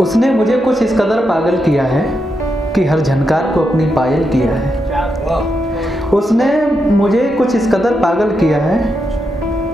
उसने मुझे कुछ इस कदर पागल किया है कि हर झनकार को अपनी पायल किया है। उसने मुझे कुछ इस कदर पागल किया है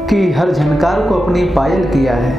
कि हर झनकार को अपनी पायल किया है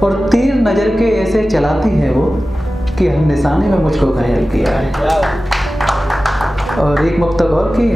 और तीर नज़र के ऐसे चलाती है वो कि हर निशाने में मुझको घायल किया है। और एक मुक्तक और कि,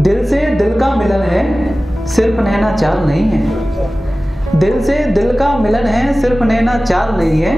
दिल से दिल का मिलन है, सिर्फ़ नैना चार नहीं है। दिल से दिल का मिलन है, सिर्फ़ नैना चार नहीं है।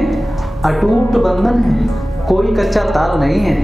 अटूट बंधन है, कोई कच्चा तार नहीं है।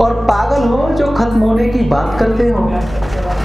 और पागल हो जो खत्म होने की बात करते हो।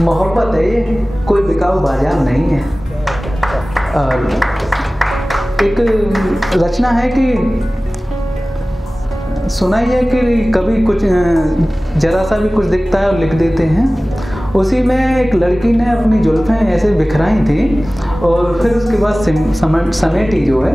मोहब्बत है ये कोई बिकाऊ बाज़ार नहीं है। और एक रचना है कि सुनाइए कि कभी कुछ जरा सा भी कुछ दिखता है और लिख देते हैं। उसी में एक लड़की ने अपनी जुल्फ़ें ऐसे बिखराई थी और फिर उसके बाद समेटी जो है,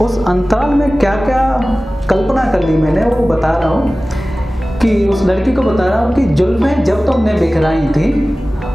उस अंतराल में क्या क्या कल्पना कर ली मैंने, वो बता रहा हूँ कि उस लड़की को बता रहा हूँ कि जुल्फ़ें जब तुमने बिखराई थी,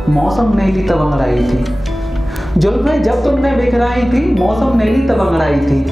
मौसम नीली तब अंगड़ाई थी। जुल्फ़ें जब तुमने बिखराई थी, मौसम नीली तब अंगड़ाई थी।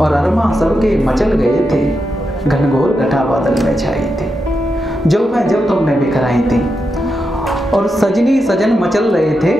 और अरमा सबके मचल गए थे, घनघोर घटा बादल में छाई थी। जुल्फ़ें जब तुमने बिखराई थी और सजनी सजन मचल रहे थे,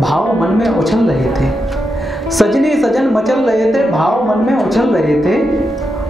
भाव मन में उछल रहे थे। सजनी सजन मचल रहे थे, भाव मन में उछल रहे थे।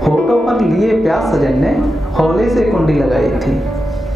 होठों पर लिए प्यास सजन ने हौले से कुंडी लगाई थी,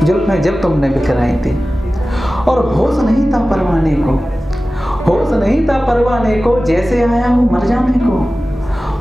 जुल्फें जब तुमने बिखराई थी। और होश नहीं था परवाने को, होश नहीं था परवाने को, जैसे आया हूँ मर जाने को।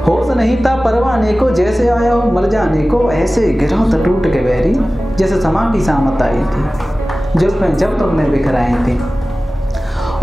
होश नहीं था परवाने को, जैसे आया हूँ मर जाने को, ऐसे गिरा टूट के बैरी, जैसे समा की सामत आई थी। जुल्फें जब तुमने बिखराई थी।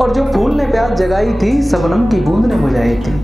और जो फूल ने प्यास जगाई थी, सबनम की बूंद ने बुझाई थी।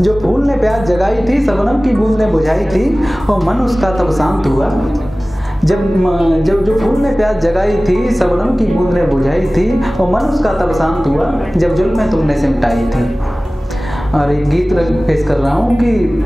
जो फूल ने प्यास जगाई थी, सबनम की बूंद ने बुझाई थी, और मन उसका तब शांत हुआ। जब जब जो फूल ने प्यास जगाई थी, सबनम की बूंद ने बुझाई थी, और मन उसका तब शांत हुआ, जब जुल्म में तुमने सिमटाई थी। और एक गीत पेश कर रहा हूँ कि,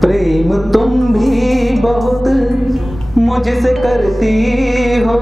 प्रेम तुम भी बहुत मुझसे करती हो।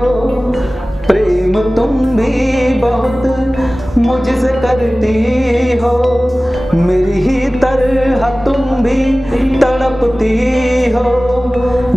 प्रेम तुम भी बहुत मुझसे करती हो। मेरी ही तरह तुम भी तड़पती हो।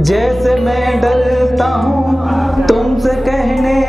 जैसे मैं डरता हूँ तुमसे कहने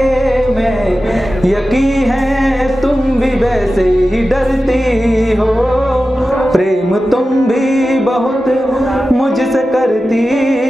में, यकीन है तुम भी वैसे ही डरती हो। प्रेम तुम भी बहुत मुझसे करती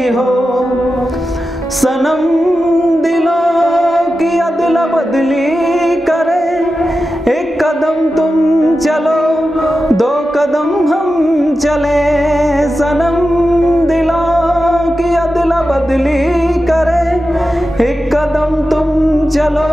हो। सनम दिलों की अदला बदली करे। एक कदम तुम चलो, दो कदम हम चले। सनम दिलों की अदला बदली करे। एक कदम तुम चलो,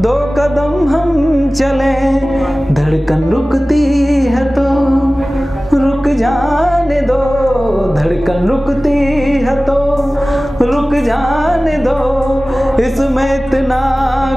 दो कदम हम चले। धड़कन रुकती है तो रुक जाने दो। धड़कन रुकती है तो जाने दो। इसमें इतना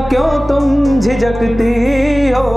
क्यों तुम झिझकती हो?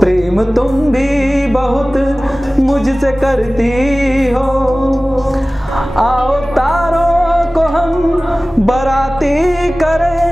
प्रेम तुम भी बहुत मुझसे करती हो। आओ तारों को हम बराती करें।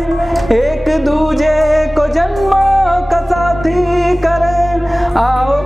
एक दूजे को जन्मों का साथी करें। आओ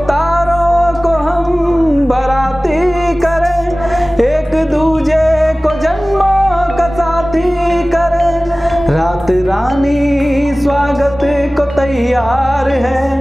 रात रानी स्वागत को तैयार है।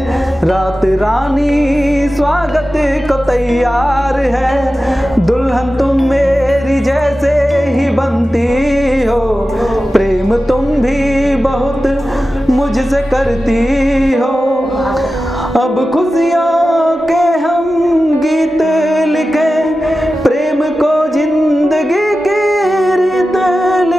रात रानी स्वागत को तैयार है। दुल्हन तुम मेरी जैसे ही बनती हो। प्रेम तुम भी बहुत मुझसे करती हो। अब खुशियों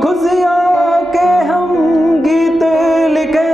खुशियों के हम गीत लिखे,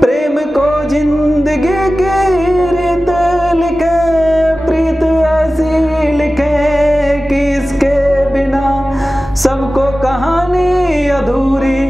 प्रेम को ज़िंदगी की रीत लिखे, प्रीत ऐसी लिखे कि इसके बिना सबको कहानी अधूरी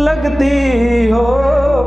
लगती हो।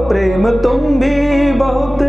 प्रेम तुम भी बहुत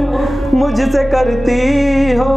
मुझसे करती हो।